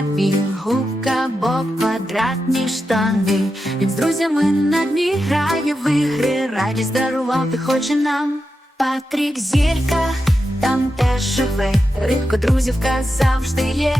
Він губка, бо квадратні штани. Він з друзями на дні грає в ігри, радість дарувати хоче нам. Патрік зірка там теж живе. Рідко друзівка завжди є.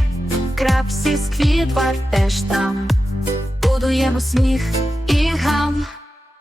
Крапсі сквідвар теж там. Будуємо сміх і гам.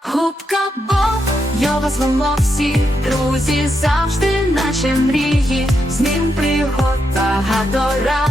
Губка Боб, його звемо всі друзі завжди, наче мрії, з ним пригод багато раз.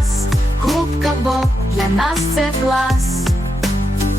Губка Боб, для нас це клас.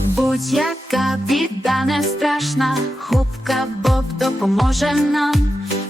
Будь-яка біда не страшна, губка Боб допоможе нам.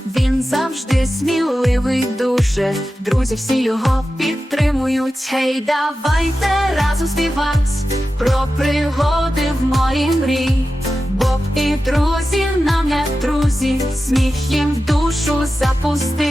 Він завжди сміливий дуже. Друзі всі його підтримують. Гей, давайте разом співать про пригоди в морі мрій. Боб і друзі нам як друзі, сміх їм в душу запустим.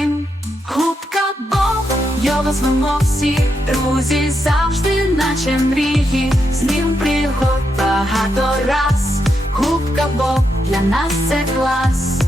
Боб, всі друзі завжди, наче мрії, з ним пригод багато раз. Губка Боб, для нас це клас.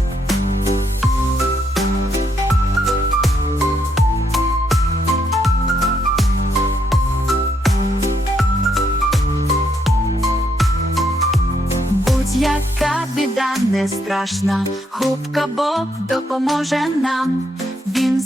Будь-яка біда не страшна, губка Боб допоможе нам.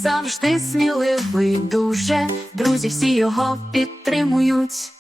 Завжди сміливий, дуже друзі всі його підтримують.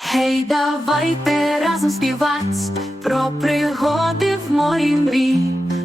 Гей, давайте разом співать про пригоди в морі мрій.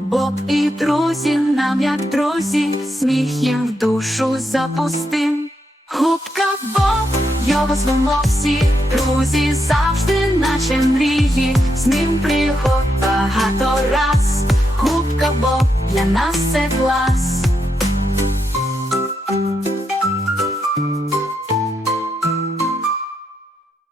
Боб і друзі нам, як друзі, сміх їм в душу запустим. Губка Боб, його звемо всі друзі завжди, наче мрії, з ним пригод багато раз. Губка Боб, для нас це клас.